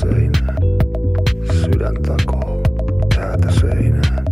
seinään. Sydän takoo, päätä seinään.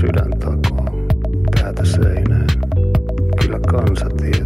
Sydän takoo, päätä seinään. Kyllä kansa tiet,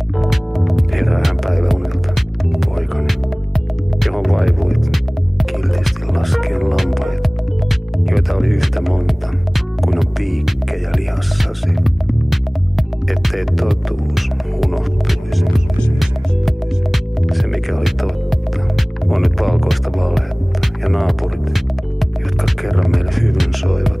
kerran meille hyvyn soivat,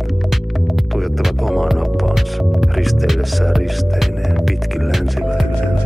tuijottavat omaa napaansa risteillessään risteineen pitkin länsiväylää.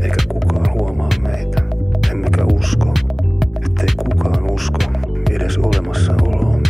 Eikä kukaan huomaa meitä, emmekä usko, ettei kukaan usko edes olemassaoloomme,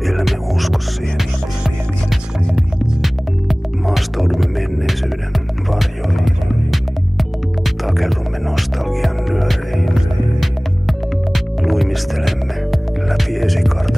ellemme usko siihen itse. Maastoudumme menneisyyden varjoihin. Takerrumme nostalgian nyöreihin. Luimistelemme läpi esikartanon.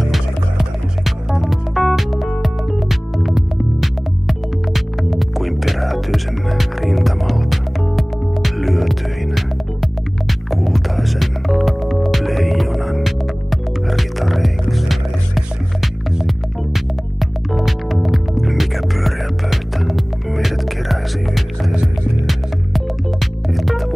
Origin,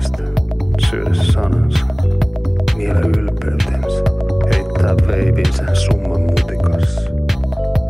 myöhäistä, syödä sanansa, niellä ylpeytensä, heittää veivinsä summan mutikassa.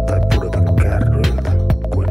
Tai pudota kuin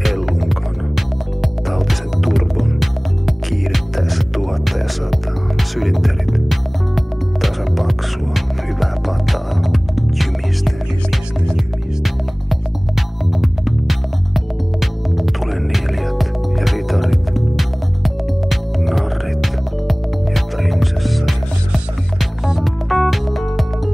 turbon